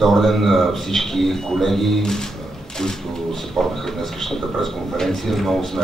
Добър всички колеги, които се порнаха днескашната пресконференция. Много сме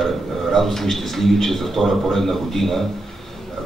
радостни и щастливи, че за втора поредна година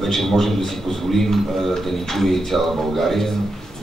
вече можем да си позволим да ни чуе и цяла България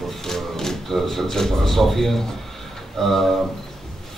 от сърцето на София.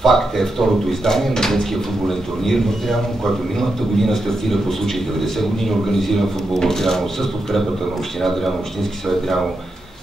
Факт е второто издание на детския футболен турнир в Тряно, който миналата година стартира по случай 90 години организиран футбол в Тряно с подкрепата на Община Тряно, Общински съвет Тряно.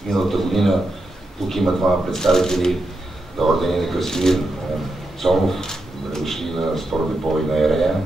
Миналата година тук има двама представители на ордени на Красимир Цонов, добре дошли на спорт депо на Ерея.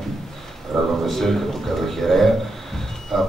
Радваме се, като казах Ерея.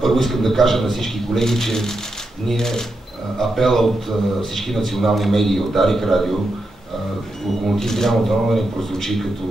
Първо искам да кажа на всички колеги, че ние апела от всички национални медии, от Дарик Радио, Локомотив Дрямо дано не прозвучи като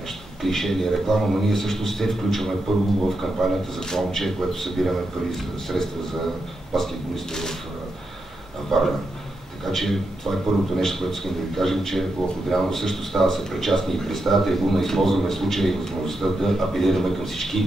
нещо клише или реклама, но ние също се включваме първо в кампанията за момче, което събираме пари за средства за баскетболисти в Варна. Така че това е първото нещо, което искам да ви кажем, че Локодряно също става съпричастни и през тази трибуна използваме случая и възможността да апелираме към всички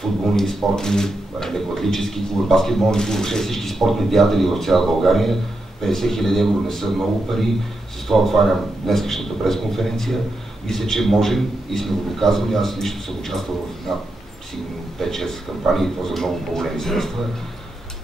футболни, спортни, лекоатлетически клубове, баскетболни клубове, всички спортни деятели в цяла България. 50 000 евро не са много пари. С това отварям днескашната пресконференция. Мисля, че можем и сме го доказвали. Аз лично съм участвал в над сигурно 5-6 кампании, то за много по-големи средства.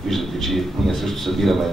Виждате, че ние също събираме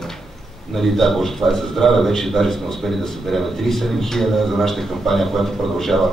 нали, да, Боже, това е за здраве, вече даже сме успели да съберем 37 хиляди за нашата кампания, която продължава.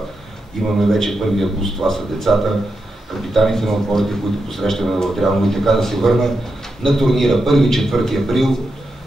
Имаме вече първия буст, това са децата, капитаните на отборите, които посрещаме в Тряно и така да се върна на турнира. 1-4 април.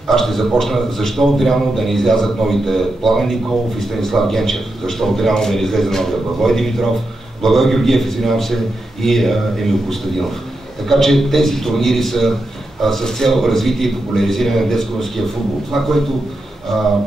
Аз ще започна. Защо от да не излязат новите? Пламен Николов и Станислав Генчев, защо от да не излезе новия Благой Димитров, Благой Георгиев, извинявам се, и Емил Костадинов. Така че тези турнири са а, с цел развитие и популяризиране на детско-морския футбол. Това, което а,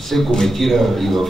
се коментира и в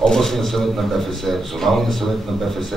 областния съвет на БФС, зоналния съвет на БФС,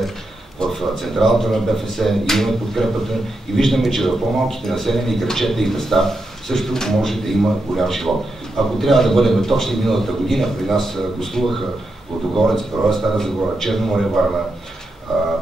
в централата на БФС и имаме подкрепата и виждаме, че в по-малките населени грачета и места също може да има голям живот. Ако трябва да бъдем точни, миналата година при нас гостуваха Лодогорец, Първа Стара Загора, Черноморе, Варна,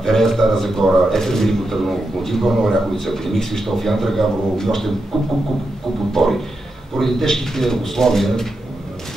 Верея Стара Загора, Етер Велико Търново, Мотив Горна Оряховица, Академик Свищов, Ян Драгавро и още куп, куп, куп, куп отбори. Поради тежките условия,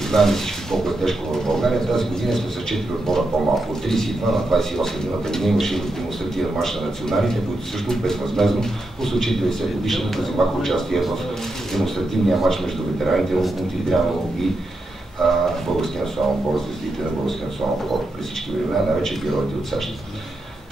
знаем всички колко е тежко в България, тази година сме с 4 отбора по-малко. От 32 на 28 миналата година имаше демонстративен марш на националите, които също безвъзмезно по случай 90 годишната вземаха участие в демонстративния марш между ветераните в Монтидриано и Българския национален отбор, звездите на Българския национален отбор през всички времена, най-вече героите от САЩ.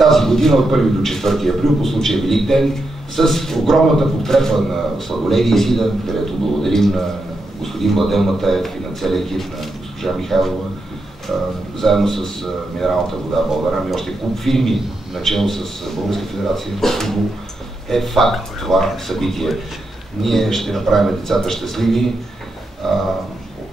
Тази година от 1 до 4 април по случай Велик ден с огромната подкрепа на Сладолеги и Сида, където благодарим на господин Младен Матаев и на целия екип на госпожа Михайлова, заедно с минералната вода Българам и още куп фирми, начало с Българска федерация по футбол, е факт това събитие. Ние ще направим децата щастливи.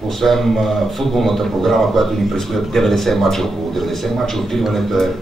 освен футболната програма, която ни предстоят 90 мача, около 90 мача, откриването е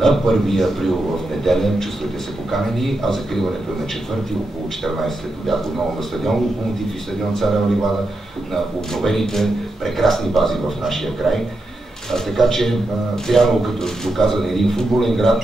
на 1 април в неделя, чувствайте се поканени, а закриването е на 4 около 14 обяд отново на стадион Локомотив и стадион Царя Оливада, на обновените прекрасни бази в нашия край. А, така че трябва като доказан един футболен град,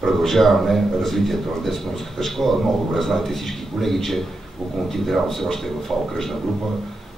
продължаваме развитието на детско школа. Много добре знаете всички колеги, че Локомотив трябва все още е в окръжна група.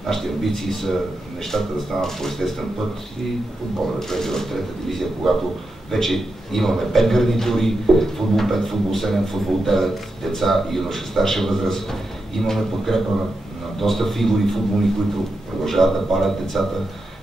Нашите амбиции са нещата да станат по естествен път и футбола да влезе в трета дивизия, когато вече имаме 5 гарнитури, футбол 5, футбол 7, футбол 9, деца и юноша старша възраст. Имаме подкрепа на, на доста фигури футболни, които продължават да палят децата.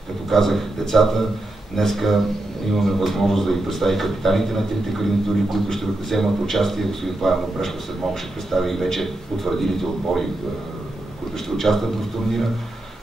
Като казах, децата, днеска имаме възможност да ви представи капитаните на трите гарнитури, които ще вземат участие. Господин Павел Прешко след малко ще представи и вече утвърдилите отбори, които ще участват в турнира.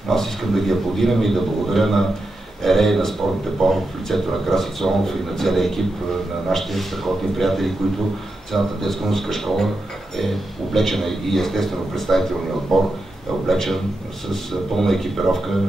Но аз искам да ги аплодирам и да благодаря на Ерей на спортните по в лицето на Краси Цонов и на целия екип на нашите страхотни приятели, които цялата детско школа е облечена и естествено представителният отбор е облечен с пълна екипировка,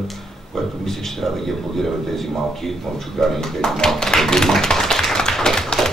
което мисля, че трябва да ги аплодираме тези малки мълчугари, тези малки съдили.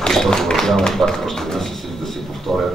Защото в реално пак още веднъж да се повторя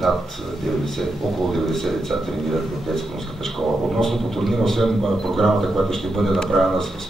над 90, около 90 деца тренират в детско школа. Относно по турнира, освен програмата, която ще бъде направена с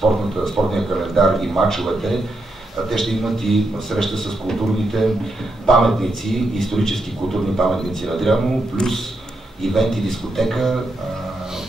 спортния календар и матчовете, те ще имат и среща с културните паметници, исторически културни паметници на Дряно, плюс ивент и дискотека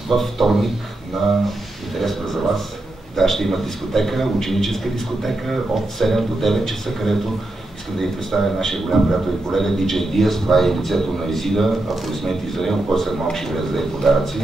във вторник на интересна за вас Да, ще има дискотека, ученическа дискотека от 7 до 9 часа, където искам да ви представя нашия голям приятел и колега DJ Диас. Това е лицето на Изида, аплодисменти за него, който след малко ще влезе да подаръци.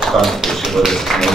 Това ще бъде с него.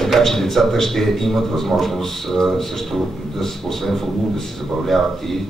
Така че децата ще имат възможност също, да, освен футбол, да се забавляват и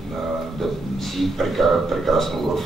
да си прекарат прекрасно в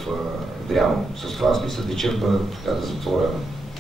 Дряно. С това аз мисля, че да затворя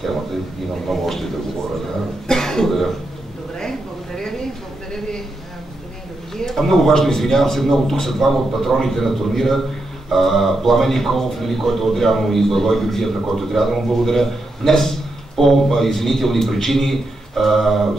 темата. Има много още да говоря. Да. Благодаря. Добре, благодаря ви. Благодаря ви, господин Георгиев. А много важно, извинявам се, много тук са двама от патроните на турнира. Пламен Николов, нали, който е от Дряно и Валой Георгиев, на който трябва да му благодаря. Днес по извинителни причини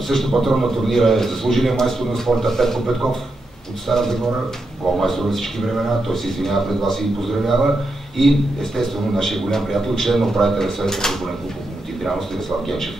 също патрон на турнира е заслужения майстор на спорта Петко Петков от Стара Загора, голмайстор на всички времена, той се извинява пред вас и ви поздравява. И естествено нашия голям приятел, член на управителя съвета футболен клуб Мотивирано Станислав Генчев.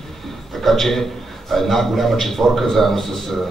Така че една голяма четворка, заедно с а,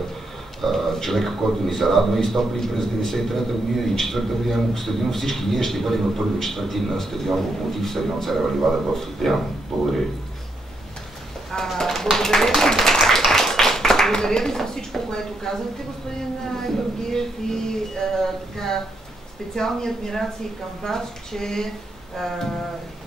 човека, който ни зарадва и стопли през 93-та година и 4-та година му Костадинов, всички ние ще бъдем от първи четвърти на стадион Локомотив, стадион Царева Ливада в Дряно. Благодаря ви. благодаря ви. Благодаря ви за всичко, което казахте, господин Георгиев и а, така специални адмирации към вас, че а,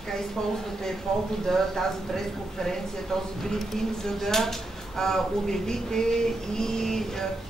така използвате повода, тази пресконференция, този брифинг, за да обявите и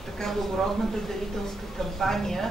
така благородната дарителска кампания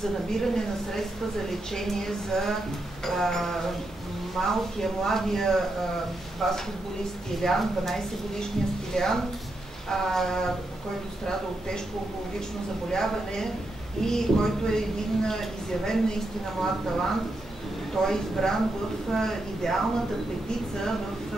за набиране на средства за лечение за малкия, младия баскетболист Стилян, 12 годишния Стилян, а, който страда от тежко онкологично заболяване и който е един изявен наистина млад талант. Той е избран в идеалната петица в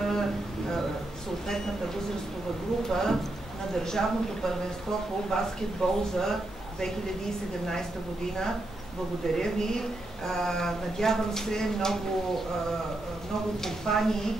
съответната възрастова група на Държавното първенство по баскетбол за 2017 година. Благодаря ви. Надявам се много, много компании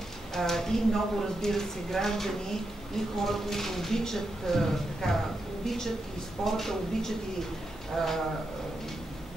и много, разбира се, граждани и хора, които обичат, така, обичат и спорта, обичат и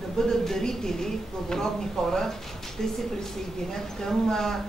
да бъдат дарители, благородни хора, ще се присъединят към, а,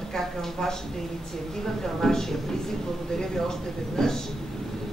така, към вашата инициатива, към вашия призив. Благодаря ви още веднъж.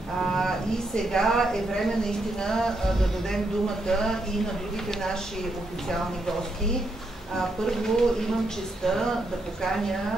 А, и сега е време наистина а, да дадем думата и на другите наши официални гости. А, първо имам честа да поканя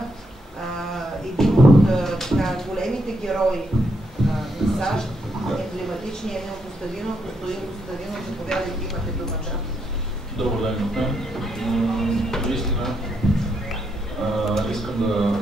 а, един от така, големите герои а, на САЩ, емблематичния Енил Костадинов. Господин Костадинов, заповядайте, имате думата. Добър ден. Наистина, искам да,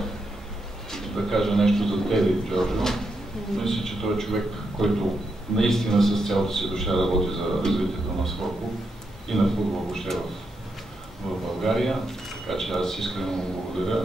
да кажа нещо за Теди Джорджо. Мисля, че той е човек, който наистина с цялата си душа работи за развитието на спорта и на футбол въобще в, в България. Така че аз искрено му благодаря.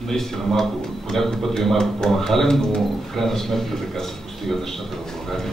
Наистина малко, по някой път е малко по-нахален, но в крайна сметка така се постигат нещата в България.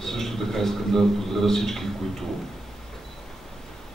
Също така искам да поздравя всички, които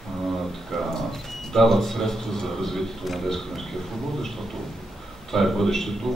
а, така, дават средства за развитието на детско футбол, защото това е бъдещето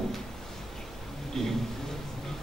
и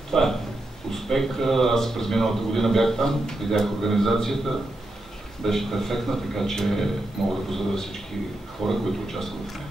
това е успех. Аз през миналата година бях там, видях организацията, беше перфектна, така че мога да поздравя всички хора, които участват в нея.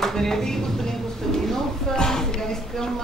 Благодаря ви. Искам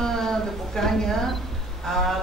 да поканя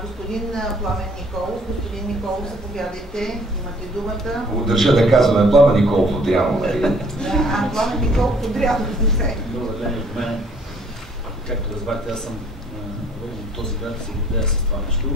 господин Пламен Николов. Господин Николов, заповядайте, имате думата. Държа да казваме Пламен Николов от нали? А, Пламен Николов от Ряно. Добър ден от мен. Както разбрахте, аз съм от този град и се гордея с това нещо.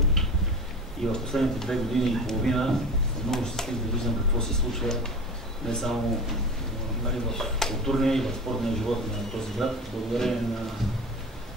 И в последните две години и половина съм много щастлив да виждам какво се случва не само нали, в културния и в спортния живот на този град, благодарение на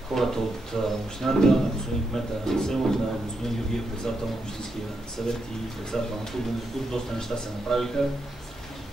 хората от общината, на господин кмета Селов, на господин Георгиев, председател на Общинския съвет и председател на футболния клуб. Доста неща се направиха.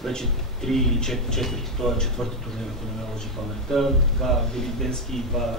Вече три или четвърти, това е четвърти турнир, ако не ме лъжи паметта, два великденски и два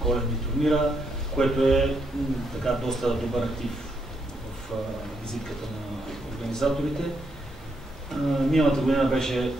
коледни турнира, което е така доста добър актив в визитката на организаторите. Миналата година беше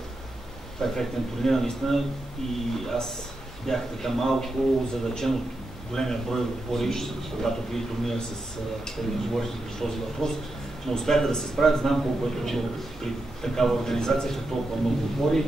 перфектен турнир, наистина, и аз бях така малко задачен от големия брой отбори, когато преди турнира с говорите по този въпрос, но успяха да се справят. Знам колко е трудно при такава организация, като толкова много отбори.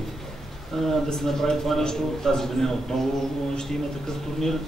да се направи това нещо. Тази година отново ще има такъв турнир.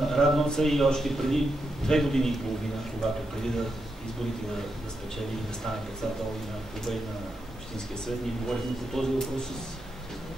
Радвам се и още преди две години и половина, когато преди да изборите да, да спечели и да стане председател и на клуба на Общинския съвет, ние говорихме по този въпрос с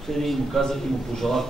Феди и му казах и му пожелах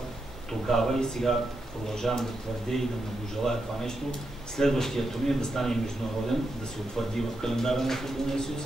тогава и сега продължавам да твърдя и да му пожелая това нещо. Следващия турнир да стане международен, да се утвърди в календара на Футболния съюз,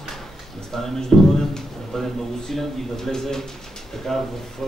да стане международен, да бъде много силен и да влезе така в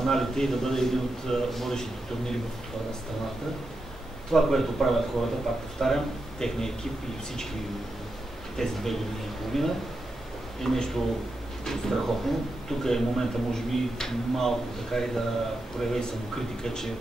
аналите и да бъде един от водещите турнири в страната. Това, което правят хората, пак повтарям, техния екип и всички тези две години и половина е нещо страхотно. Тук е момента, може би, малко така и да проявя и самокритика, че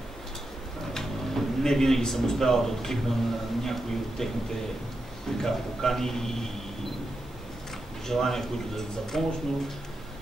не винаги съм успявал да откликна на някои от техните така, покани и желания, които да за помощ, но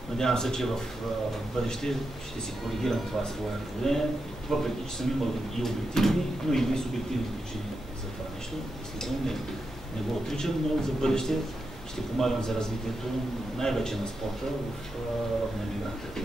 надявам се, че в, в бъдеще ще си коригирам това свое поведение, въпреки че съм имал и обективни, но и и субективни причини за това нещо. Действително не, не го отричам, но за бъдеще ще помагам за развитието най-вече на спорта в родна емигрантите.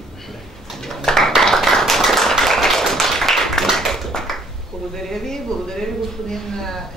Благодаря ви. Благодаря ви, господин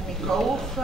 Николов.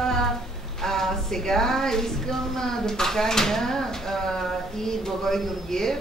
А, сега искам а, да поканя а, и Благой Георгиев,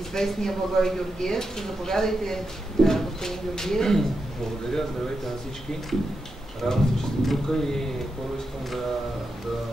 известния Благой Георгиев. Заповядайте, господин Георгиев. Благодаря, здравейте на всички. Радвам се, че сте тук и първо искам да, да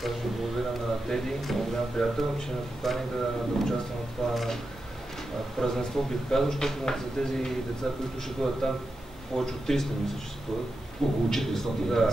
кажа благодаря на Теди, голям приятел, че ме покани да, да участвам в това празненство, бих казал, защото за тези деца, които ще бъдат там, повече от 300 мисля, че се бъдат. Около 400 да.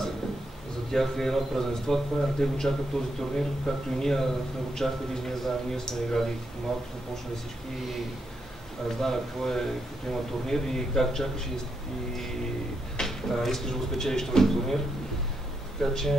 За тях е едно празненство, което те го чакат този турнир, както и ние сме го чакали, ние знаем, ние сме играли малко сме почнали всички и знаем какво е, като има турнир и как чакаш и, и а, искаш да го спечелиш този турнир. Така че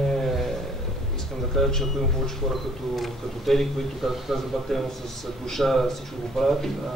искам да кажа, че ако има повече хора като, като тези, които, както каза Батемо, с душа всичко го правят, а,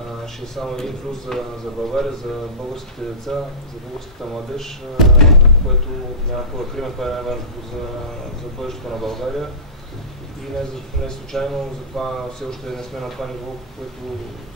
а, ще е само един плюс за, за България, за българските деца, за българската младеж, което няма какво да крием, това е най-важното за, за бъдещето на България. И не, не случайно, затова все още не сме на това ниво, което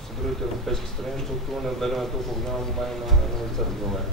са другите европейски страни, защото не отделяме толкова голямо внимание на, на децата в България.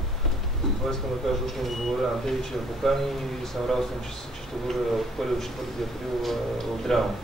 Това искам да кажа още благодаря на тези, че ме покани и съм радостен, че, че ще бъда от 1 до 4 април от Реално.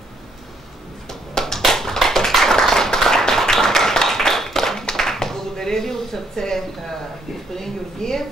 Благодаря ви от сърце, господин Георгиев.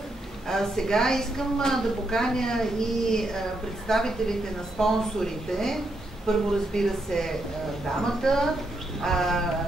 А, сега искам да поканя и представителите на спонсорите. Първо, разбира се, дамата,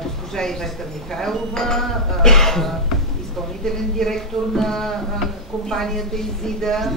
госпожа Ивета Михайлова, изпълнителен директор на компанията Изида.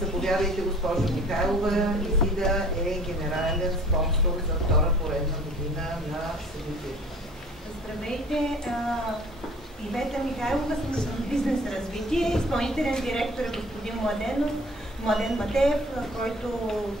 Заповядайте, госпожо Михайлова. Изида е генерален спонсор за втора поредна година на събитието. Здравейте! Ивета Михайлова, съм бизнес развитие, изпълнителен директор е господин Младенов, Младен Матеев, който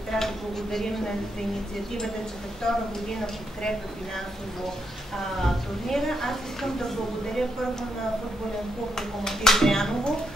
трябва да благодарим за инициативата, че за втора година подкрепя финансово а, турнира. Аз искам да благодаря първо на футболен клуб Локомотив Деяново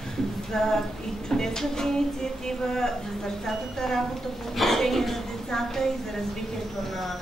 за и чудесната инициатива, за сърцатата работа по отношение на децата и за развитието на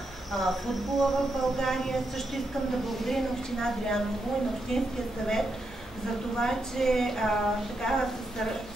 футбола в България. Също искам да благодаря на Община Дряново и на Общинския съвет за това, че а, така,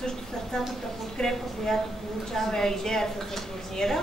също сърцатата подкрепа, която получава идеята за турнира.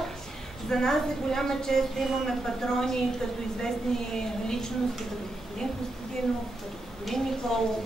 За нас е голяма чест имаме патрони като известни личности, като господин Костадинов, като господин Николов,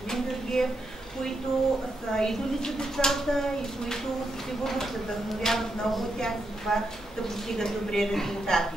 господин Георгиев, които са идоли за децата и които сигурно се вдъхновяват много от тях за това да постигат добри резултати.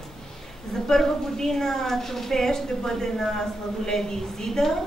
За първа година трофея ще бъде на сладоледи Изида.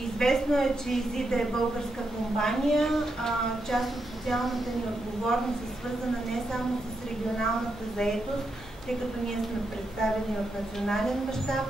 Известно е, че Изида е българска компания. Част от социалната ни отговорност е свързана не само с регионалната заетост, тъй като ние сме представени в национален мащаб,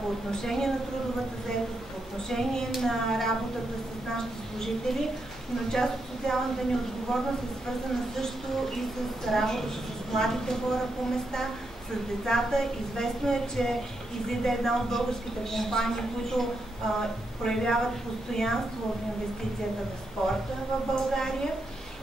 по отношение на трудовата заетост, по отношение на работата с нашите служители, но част от социалната ни отговорност е свързана също и с работата с младите хора по места, с децата. Известно е, че Изида е една от българските компании, които а, проявяват постоянство в инвестицията в спорта в България.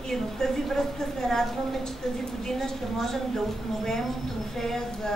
И в тази връзка се радваме, че тази година ще можем да основем трофея за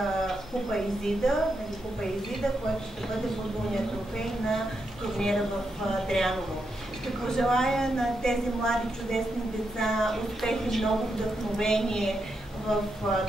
Купа Изида, нали, Купа Изида, който ще бъде футболният трофей на турнира в Дряново. Ще пожелая на тези млади чудесни деца успех и много вдъхновение в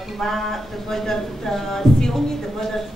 това да бъдат силни, да бъдат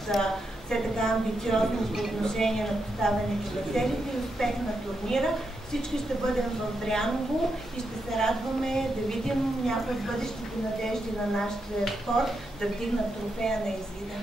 все така амбициозни по отношение на поставянето на целите и успех на турнира. Всички ще бъдем в Дряново и ще се радваме да видим някои от бъдещите надежди на нашия спорт да вдигнат трофея на Изида.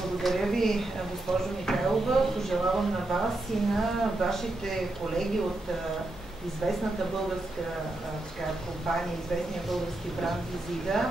Благодаря ви, госпожо Михайлова. Пожелавам на вас и на вашите колеги от известната българска така, компания, известния български бранд Изида,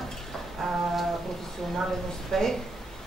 професионален успех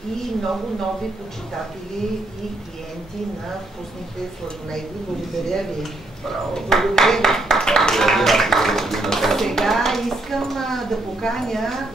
и много нови почитатели и клиенти на вкусните сладоледи. Благодаря ви. Браво! Благодаря ви. Сега искам а, да поканя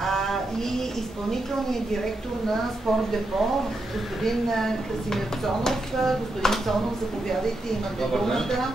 а, и изпълнителният директор на Спорт Депо, господин Красимир Цонов. Господин Цонов, заповядайте, имате думата.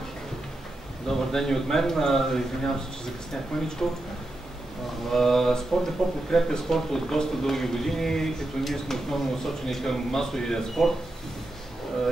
Добър ден и от мен. Извинявам се, че закъснях мъничко. Спорт Депо подкрепя спорта от доста дълги години, като ние сме основно насочени към масовия спорт.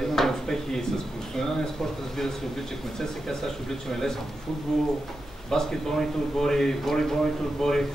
Имаме успехи с професионалния спорт, разбира се, обличахме ЦСК, сега ще обличаме лесното футбол, баскетболните отбори, волейболните отбори.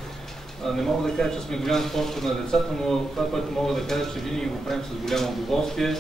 Не мога да кажа, че сме голям спонсор на децата, но това, което мога да кажа, че винаги го правим с голямо удоволствие,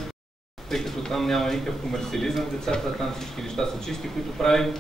тъй като там няма никакъв комерциализъм децата, там всички неща са чисти, които правим.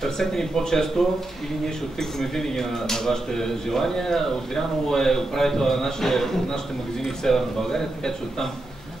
Търсете ни по-често и ние ще откликваме винаги на, на вашите желания. Дряново е управител на нашите, нашите магазини в Северна България, така че оттам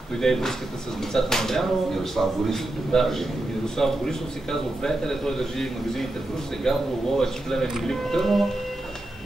дойде и връзката с децата на Дряново. Ярослав Борисов. Да, Ярослав Борисов си казва приятеля, той държи магазините в Русе, Габрово, Ловеч, Плевен и Велико Търново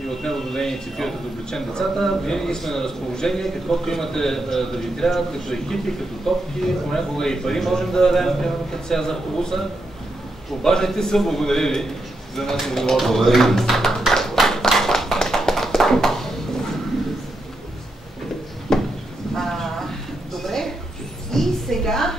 и от него даде инициативата да облечем децата. Винаги сме на разположение, каквото имате да ви трябва, като екипи, като топки, понякога и пари можем да дадем, примерно като сега за автобуса. Обаждайте се, благодаря ви за нас удоволствие. Благодаря ви. добре. И сега,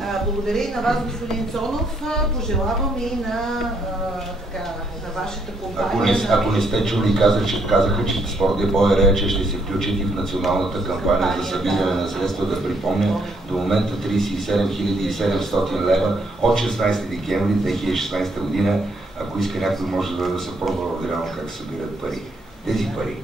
а, благодаря и на вас, господин Цонов. Пожелавам и на, а, така, на вашата компания. Ако не, ако не сте чули, казах, че, казаха, че Спорт Депо е че ще се включат и в националната кампания за събиране на средства. Да припомня, до момента 37 700 лева от 16 декември 2016 година. Ако иска някой може да, да се пробва в реално как събират пари. Тези пари,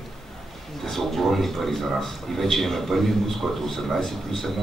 те са огромни пари за нас. И вече имаме първият бус, който е 18 плюс 1,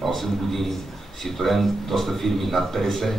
на 8 години. Ситроен, доста фирми над 50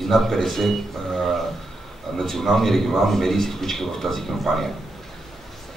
и над 50 а, национални и регионални медии се включиха в тази кампания.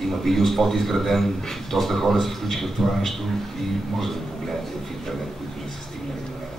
Има видеоспот изграден, доста хора се включиха в това нещо и може да погледнете в интернет, които не са стигнали до него.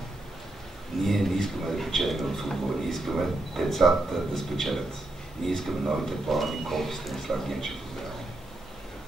Ние не искаме да печелим от футбола, ние искаме децата да спечелят. Ние искаме новите планови Колби, Станислав Генчев,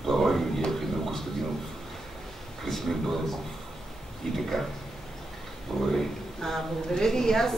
Благой Юдиев, Костадинов, Красимир Бълъков и така. Благодаря ви. И аз,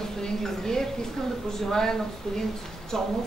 господин Георгиев. Искам да пожелая на господин Цонов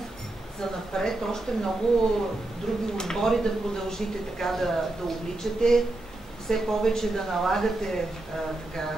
за напред още много други отбори да продължите така да, да обличате, все повече да налагате а, така,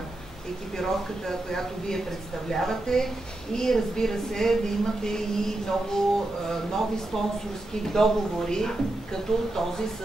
екипировката, която вие представлявате и разбира се да имате и много нови спонсорски договори, като този с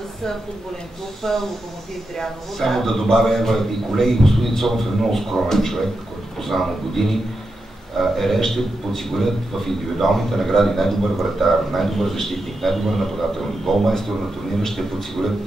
футболен клуб Локомотив Дряново. Само да добавя и колеги, господин Цонов е много скромен човек, който познавам от години. ЕРЕ ще подсигурят в индивидуалните награди най-добър вратар, най-добър защитник, най-добър нападател, голмайстор на турнира ще подсигурят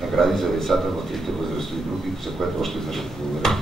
награди за децата в трите възрастови групи, за което още веднъж благодаря.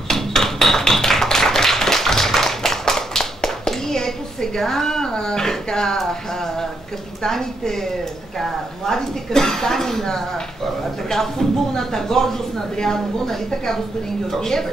Сега а, така, а, капитаните, така, младите капитани на а, така, футболната гордост на Адрианово, нали така, господин Георгиев?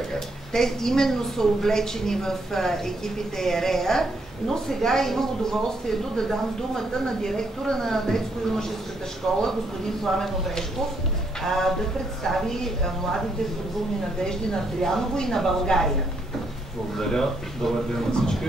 Те именно са облечени в а, екипите Ерея, но сега имам удоволствието да дам думата на директора на детско-юношеската школа, господин Пламен Обрешков, а, да представи а, младите футболни надежди на Адрианово и на България. Благодаря. Добър ден на всички.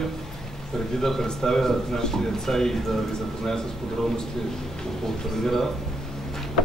Преди да представя нашите деца и да ви запозная с подробности около турнира,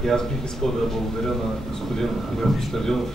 и аз бих искал да благодаря на господин Георги Стадинов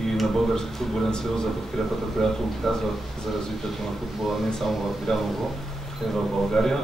и на Български футболен съюз за подкрепата, която оказва за развитието на футбола не само в Дряново, но и в България.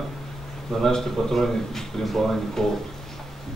На нашите патрони, господин Пламен Никол,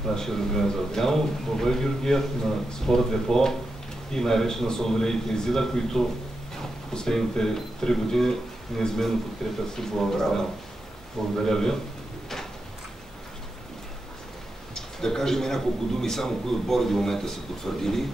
нашия любимец за Дряново, Бобър Георгиев, на Спорт Депо и най-вече на Соловеите и Зида, които последните три години неизменно подкрепят футбола в Дряново. Благодаря ви. Да кажем няколко думи само кои отбори до момента са потвърдили.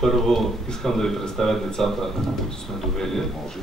Първо искам да ви представя децата, които сме довели. Може.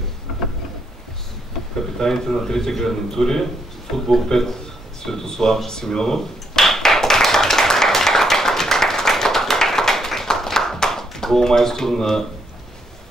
Капитаните на трите гарнитури. Футбол 5 Светослав Симеонов. Голмайстор на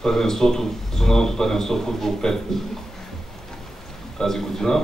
първенството, зоналното първенство футбол 5 тази година.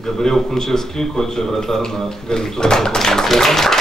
Габриел Кунчевски, който е вратар на гарнитурата футбол 7.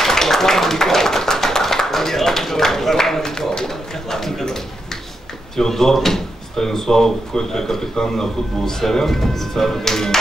Теодор Станиславов, който е капитан на футбол 7, деца родени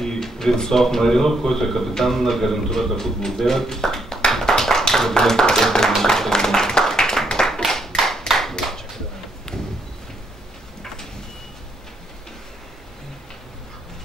и Венцислав Маринов, който е капитан на гарнитурата футбол 9. родени през 2006 година.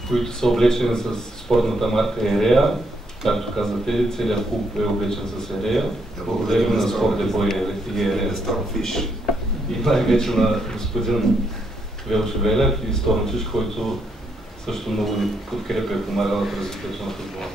които са облечени с спортната марка Ерея. Както казвате, целият клуб е облечен с Ерея. Благодарим на спорт Депо и Ерея. И най-вече на господин Велчо Велев и Стормчиш, който също много ни подкрепя и помага в развитието на футбола.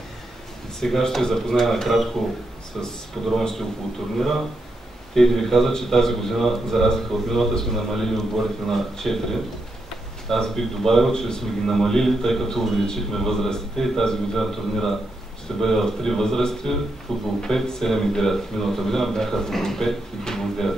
Сега ще запозная накратко с подробности около турнира. Те ви каза, че тази година, за разлика от миналата, сме намалили отборите на 4. Аз бих добавил, че сме ги намалили, тъй като увеличихме възрастите и тази година турнира ще бъде в три възрасти, футбол 5, 7 и 9. Миналата година бяха футбол 5 и футбол 9.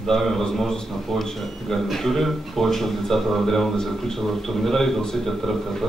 Даваме възможност на повече гарнитури, повече от децата в Дрямо да се включат в турнира и да усетят тръпката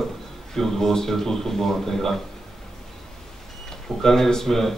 и удоволствието от футболната игра. Поканили сме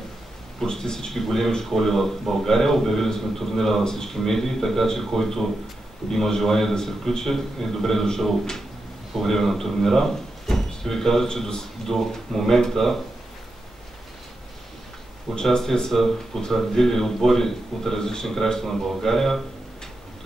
почти всички големи школи в България, обявили сме турнира на всички медии, така че който има желание да се включи, е добре дошъл по време на турнира. Ще ви кажа, че до, до момента участие са потвърдили отбори от различни краища на България.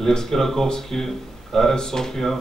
Левски Раковски, Арес София.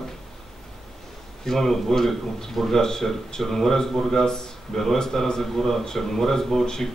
Имаме отбори от Бургас, Чер... Черноморец Бургас, Берое Стара Загора, Черноморец Балчик,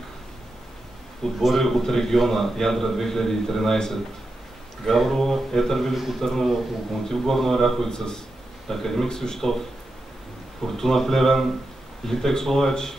отбори от региона Ядра 2013 Гаврово, Етър Велико Търново, Локомотив Горна Оряховица с Академик Свищов, Фортуна Плевен, Литекс Ловеч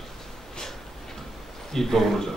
и Добруджа.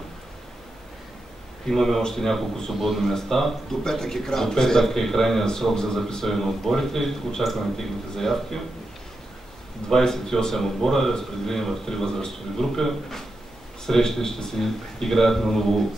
Имаме още няколко свободни места. До петък е До крайното петък е крайният срок за записване на отборите. Очакваме техните заявки. 28 отбора, разпределени в три възрастови групи. Срещи ще се играят на ново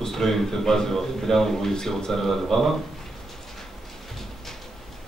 построените бази в Дряново и село Царева Левана.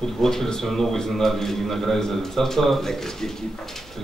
Подготвили сме много изненади и награди за децата. Лекарски екип.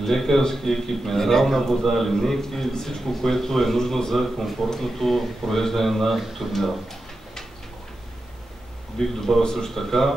Лекарски екип, минерална вода, линейки, всичко, което е нужно за комфортното провеждане на турнира. Бих добавил също така,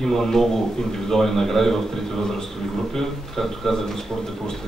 има много индивидуални награди в трите възрастови групи. Както казах, на спорт Депо ще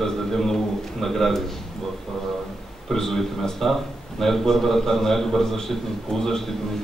раздаде много награди в а, призовите места. Най-добър вратар, най-добър защитник, полузащитник,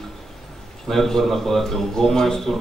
най-добър нападател, голмайстор.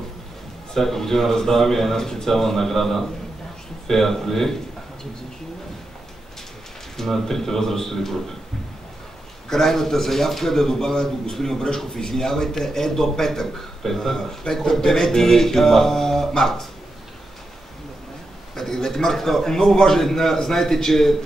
Всяка година раздаваме една специална награда Fair Play на трите възрастови групи. Крайната заявка, да добавя до господин Обрешков, извинявайте, е до петък. Петък. Петък, 9 9 а, март. Петък, 9 март. А, Много важен. Знаете, че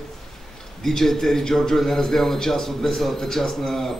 диджей Тери Джорджо е неразделна част от веселата част на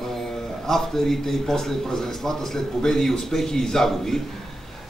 авторите и после празненствата, след победи и успехи и загуби.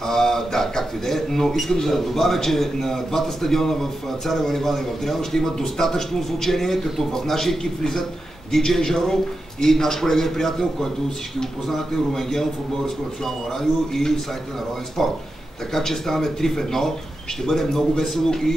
А, да, както и да е. Но искам да добавя, че на двата стадиона в Царева Ливада и в Дряно ще имат достатъчно звучение, като в нашия екип влизат диджей Жоро и наш колега и приятел, който всички го познавате, Румен Генов от Българско национално радио и сайта Народен спорт. Така че ставаме три в едно. Ще бъде много весело и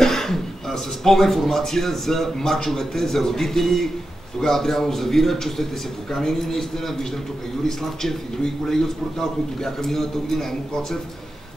а, с пълна информация за матчовете, за родители. Тогава Адриано завира, чувствайте се поканени наистина. Виждам тук Юрий Славчев и други колеги от спортал, които бяха миналата година, Емо Коцев,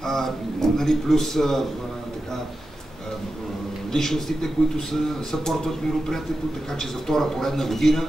а, нали, плюс а, а, така, а, личностите, които са, съпортват мероприятието, така че за втора поредна година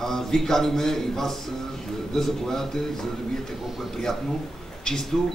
а, ви каниме и вас а, да заповядате, за да видите колко е приятно, чисто.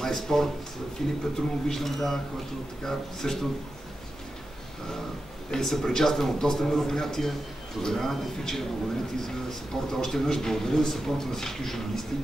Майспорт, Филип Петрунов виждам, да, който така също е съпричастен от доста мероприятия. Поздравявам те, Фичер, благодаря ти за съпорта. Още веднъж благодаря за съпорта на всички журналисти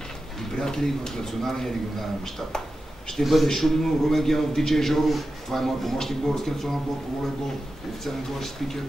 и приятели в националния и регионален мащаб. Ще бъде шумно. Румен Генов, Диджей Жоров, това е моят помощник български национален отбор по волейбол, официален говорещ спикер.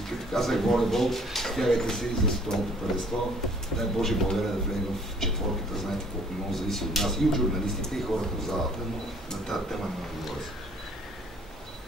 И като казах волейбол, стягайте се и за световното първенство. Дай Боже благодаря да влезе в четворката. Знаете колко много зависи от нас и от журналистите и хората в залата, но на тази тема не говоря.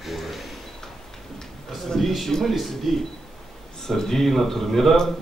Благодаря. А съдии ще има ли съдии? Съдии на турнира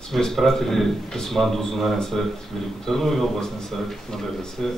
сме изпратили писма до Зонален съвет Велико Търново и областен съвет на БДС,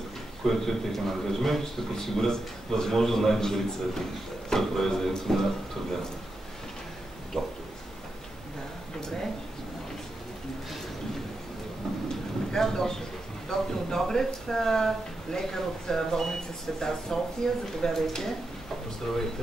което е техен ангажимент, ще подсигурят възможно най-добрите съвети за провеждането на турнира. Доктор. Да, добре. Така, доктор, доктор Добрев, лекар от болница Света София, заповядайте. Здравейте.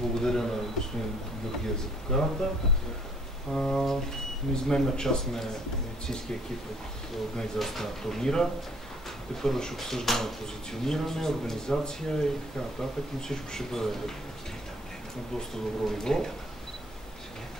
Благодаря на господин Георгиев за поканата. Неизменна част на медицинския екип от организацията на турнира. Те първо ще обсъждаме позициониране, организация и така нататък, но всичко ще бъде на доста добро ниво.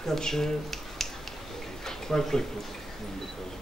Така че това е което да кажа.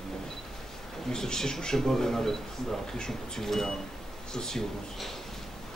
Мисля, че всичко ще бъде наред. Да, отлично подсигуряване. Със сигурност.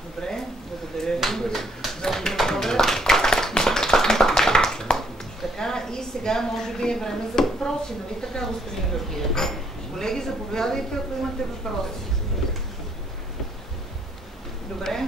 Добре, благодаря ви. Добрев. Така, и сега може би е време за въпроси, нали така, господин Георгиев? Колеги, заповядайте, ако имате въпроси. Добре.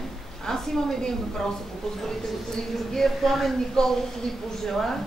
Аз имам един въпрос, ако позволите, господин Георгиев. Пламен Николов ви пожела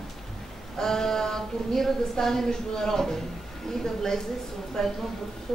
турнира да стане международен и да влезе съответно в,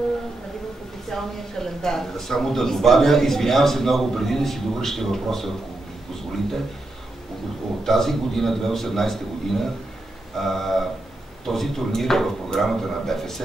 нали, в официалния календар. Само да добавя, извинявам се много преди да си довършите въпроса, ако позволите. От, от тази година, 2018 година, а, този турнир е в програмата на БФС,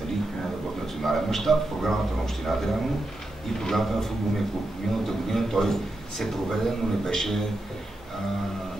нали, в национален мащаб, програмата на Община Дряно и програмата на футболния клуб. Миналата година той се проведе, но не беше,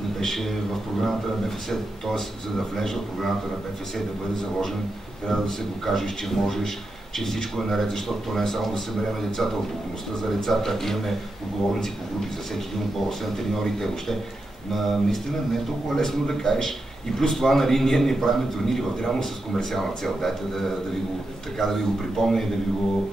не беше в програмата на БФС. Т.е. за да влезе в програмата на БФС да бъде заложен, трябва да се докажеш, че можеш, че всичко е наред, защото то не е само да съберем децата, отговорността за децата, имаме отговорници по групи за всеки един отбор, освен треньорите, въобще. На, наистина не е толкова лесно да кажеш. И плюс това, нали, ние не правим турнири в Дрямо с комерциална цел. Дайте да, да, ви го, така да ви го припомня и да ви го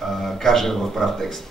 а, кажа в прав текст.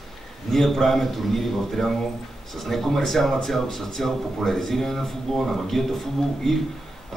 Ние правим турнири в Дрямо с некомерциална цел, с цел популяризиране на футбола, на магията футбол и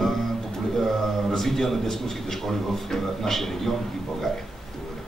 а, популя... а, развитие на детските школи в а, нашия регион и България. Благодаря.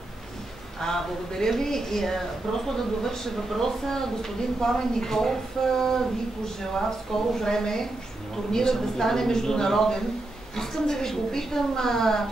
А, благодаря ви. И, а, просто да довърша въпроса, господин Пламен Николов а, ви пожела в скоро време турнирът да стане международен. Искам да ви попитам, а,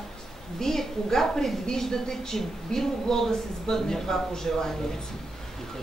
вие кога предвиждате, че би могло да се сбъдне това пожелание?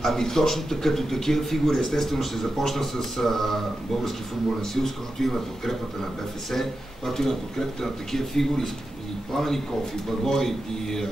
Ами точно като такива фигури, естествено ще започна с а, Български футболен съюз, който има подкрепата на БФС, който има подкрепата на такива фигури, и Пламен Николов, и Благой, и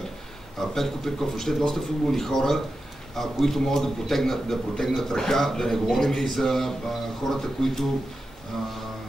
а, Петко Петков, още доста футболни хора, а, които могат да протегнат, да протегнат ръка, да не говорим и за а, хората, които а,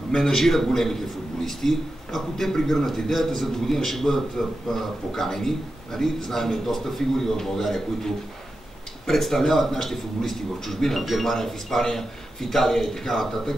менажират големите футболисти. Ако те пригърнат идеята, за до година ще бъдат а, поканени. Нали? Знаем доста фигури в България, които представляват нашите футболисти в чужбина, в Германия, в Испания, в Италия и така нататък.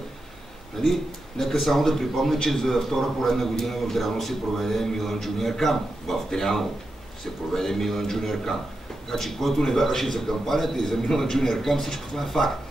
Нали? Нека само да припомня, че за втора поредна година в Дряно се проведе Милан Джуниор Кам. В Дряно се проведе Милан Джуниор Кам. Така че който не вярваше за кампанията и за Милан Джуниор Кам, всичко това е факт.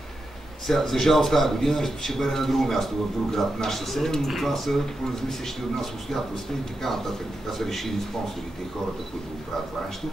Сега, за жалост тази година ще бъде на друго място, в друг град, наш съсед, но това са поразмислящи от нас обстоятелства и така нататък. Така са решили спонсорите и хората, които го правят това нещо.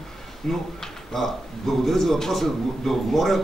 Но а, благодаря за въпроса да отговоря.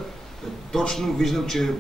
Точно виждам, че а,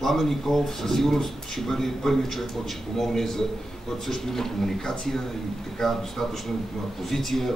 Пламен Николов със сигурност ще бъде първият човек, който ще помогне, за който също има комуникация и така достатъчно позиция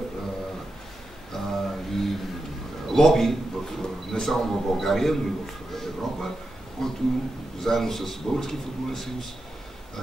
а, а, и лоби, в, не само в България, но и в Европа, който заедно с Български футболен съюз,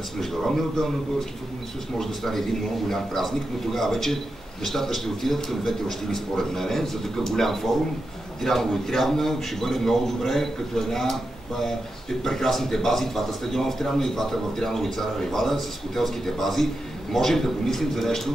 с Международния отдел на Български футболен съюз може да стане един много голям празник, но тогава вече нещата ще отидат към двете общини според мен за такъв голям форум. Тряново и Трявна ще бъде много добре, като една а, прекрасните бази, двата стадиона в Тряно и двата в Тряно и Цара Ривада с хотелските бази, можем да помислим за нещо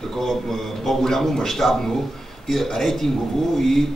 такова по-голямо, мащабно, рейтингово и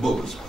българско.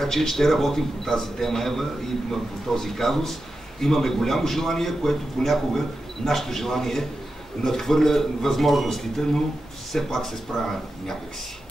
Така че ще работим по тази тема, Ева, и по този казус. Имаме голямо желание, което понякога нашето желание надхвърля възможностите, но все пак се справя някакси.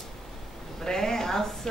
Добре, аз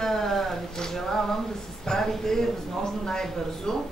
ви пожелавам да се справите възможно най-бързо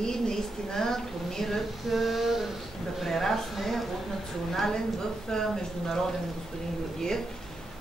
и наистина турнирът да прерасне от национален в международен, господин Георгиев.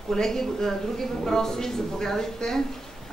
Колеги, други въпроси? Заповядайте,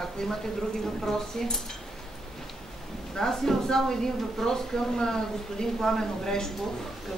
ако имате други въпроси. Аз имам само един въпрос към господин Пламен Обрешков, към,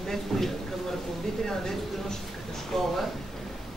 към ръководителя на детско-юношеската школа.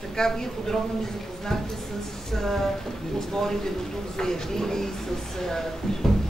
Така вие подробно ми запознахте с отборите до тук заявили, с а,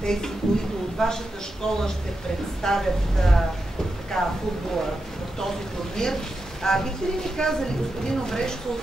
тези, които от вашата школа ще представят а, така, футбола в този турнир. А бихте ли ми казали, господин Обрешков,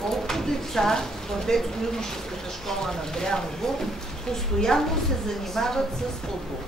колко деца в детско-юношеската школа на Дряново постоянно се занимават с футбол?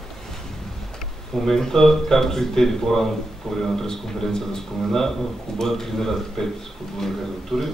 В момента, както и Теди по-рано по време на пресконференцията спомена, в клуба тренират 5 футболни гарнитури.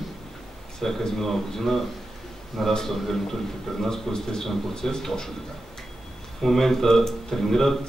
Всяка изминала година нарастват гарнитурите пред нас по естествен процес. Точно така. В момента тренират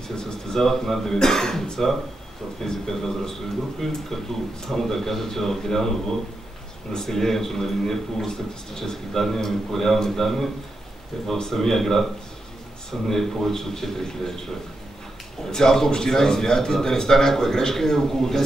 и се състезават над 90 деца в тези пет възрастови групи, като само да кажа, че в Дряново населението, нали, не по статистически данни, ами по реални данни, в самия град са не повече от 4000 човека. Цялата община, извинявайте, да не стане някоя грешка, е около 10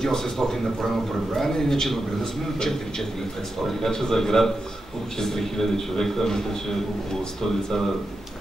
9800 на поредно преброяване, иначе в града сме 4-4500. Така че за град от 4000 човека, мисля, че около 100 деца да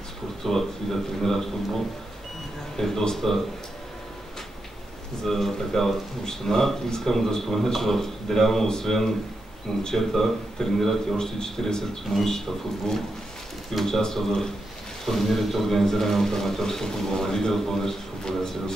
спортуват и да тренират футбол е доста за такава община. Искам да спомена, че в Дряно, освен момчета, тренират и още 40 момичета футбол и участват в турнирите, организирани от Аматьорска футболна лига от Български футболен съюз,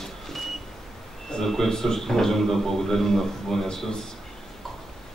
за което също можем да благодарим на Футболния съюз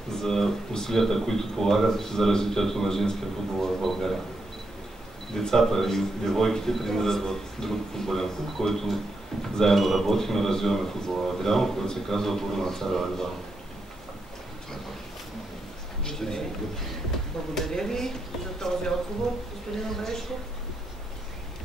за усилията, които полагат за развитието на женския футбол в България. Децата и девойките тренират в друг футболен клуб, който заедно работим и развиваме футбола в Дряно, който се казва Бурна Цара Ливан. Благодаря ви за този отговор, господин Обрешков.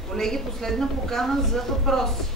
Колеги, последна покана за въпроси.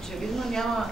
Очевидно няма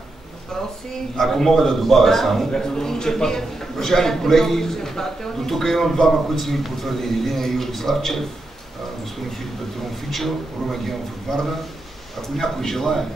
въпроси. Ако мога да добавя Да, само. Уважаеми колеги, до тук имам двама, които са ми потвърдили. Един е Юрий Славчев, господин Филип Петрон Фичо, Румен Генов от Варна. Ако някой желая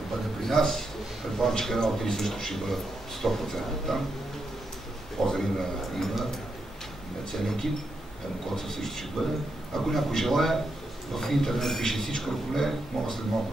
да бъде при нас, предполагам, че канал 3 също ще бъдат 100% там. Поздрави на Ива, на целия екип. Емо Коца също ще бъде. Ако някой желая, в интернет пише всичко, ако не, мога след малко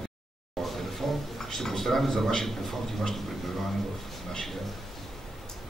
да телефон. Ще постараме за вашия комфорт и вашето пребиваване в нашия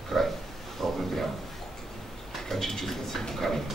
край. Това е atitude assim, com carinho.